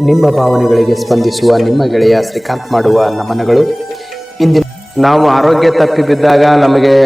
ನಿಮ್ಮ ಭಾವನೆಗಳಿಗೆ ಸ್ಪಂದಿಸುವ, ನಿಮ್ಮ ಗೆಳೆಯ ಶ್ರೀಕಾಂತ್ ಮಾಡುವ ನಮನಗಳು. ಇಂದಿನ ನಾವು ಆರೋಗ್ಯ ತಪ್ಪಿ ಬಿದ್ದಾಗ ನಮಗೆ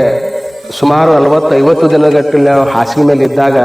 ಸುಮಾರು ನಲವತ್ತು ಐವತ್ತು ದಿನಗಟ್ಟಲೆ ಹಾಸಿಗೆ ಮೇಲೆ ಇದ್ದಾಗ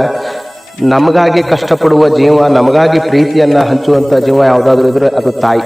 ನಮಗಾಗಿ ಕಷ್ಟಪಡುವ ಜೀವ, ನಮಗಾಗಿ ಪ್ರೀತಿಯನ್ನು ಹಂಚುವಂಥ ಜೀವ ಯಾವುದಾದ್ರೂ ಇದ್ರೆ ಅದು ತಾಯಿ.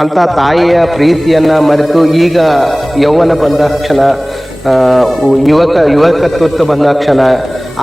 ಅಂಥ ತಾಯಿಯ ಪ್ರೀತಿಯನ್ನು ಮರೆತು ಈಗ ಯೌವನ ಬಂದ ಕ್ಷಣ ಯುವಕ, ಯುವಕತ್ವಕ್ಕೆ ಬಂದ ಕ್ಷಣ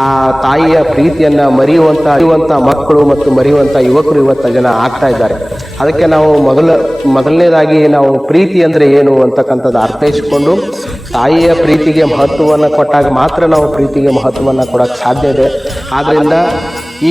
ಆ ತಾಯಿಯ ಪ್ರೀತಿಯನ್ನ ಮರೆಯುವಂಥ ಅರಿಯುವಂತ ಮಕ್ಕಳು ಮತ್ತು ಮರೆಯುವಂಥ ಯುವಕರು ಇವತ್ತ ಜನ ಆಗ್ತಾ ಇದ್ದಾರೆ. ಅದಕ್ಕೆ ನಾವು ಮೊದಲ, ಮೊದಲನೇದಾಗಿ ನಾವು ಪ್ರೀತಿ ಅಂದ್ರೆ ಏನು ಅಂತಕ್ಕಂಥದ್ದು ಅರ್ಥೈಸಿಕೊಂಡು ತಾಯಿಯ ಪ್ರೀತಿಗೆ ಮಹತ್ವವನ್ನು ಕೊಟ್ಟಾಗ ಮಾತ್ರ ನಾವು ಪ್ರೀತಿಗೆ ಮಹತ್ವವನ್ನು ಕೊಡಕ್ಕೆ ಸಾಧ್ಯ ಇದೆ. ಆದ್ದರಿಂದ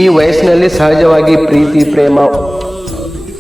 ಈ ವಯಸ್ಸಿನಲ್ಲಿ ಸಹಜವಾಗಿ ಪ್ರೀತಿ, ಪ್ರೇಮ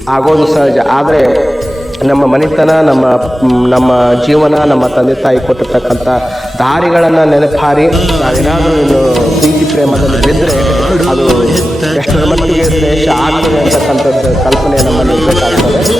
ಆಗೋದು ಸಹಜ. ಆದರೆ ನಮ್ಮ ಮನೆತನ, ನಮ್ಮ ನಮ್ಮ ಜೀವನ, ನಮ್ಮ ತಂದೆ ತಾಯಿ ಕೊಟ್ಟಿರ್ತಕ್ಕಂಥ ದಾರಿಗಳನ್ನು ನೆನಪಾರಿ, ನಾವೇನಾದರೂ ಪ್ರೇಮದಲ್ಲಿ ಬಿದ್ದರೆ ಅದು ಎಷ್ಟರ ಮಟ್ಟಿಗೆ ಶ್ರೇಷ್ಠ ಆಗ್ತದೆ ಅಂತಕ್ಕಂಥದ್ದು ಕಲ್ಪನೆ ನಮ್ಮಲ್ಲಿ ಇರಬೇಕಾಗ್ತದೆ.